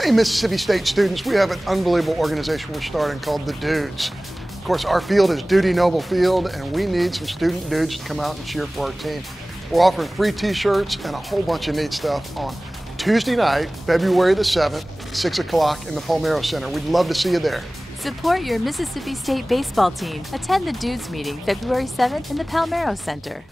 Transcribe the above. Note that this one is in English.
Hey, Mississippi State students, we have an unbelievable organization we're starting called the Dudes. Of course, our field is Dudy Noble Field, and we need some student dudes to come out and cheer for our team. We're offering free t-shirts and a whole bunch of neat stuff on Tuesday night, February the 7th, 6 o'clock in the Palmeiro Center. We'd love to see you there. Support your Mississippi State baseball team. Attend the Dudes meeting February 7th in the Palmeiro Center.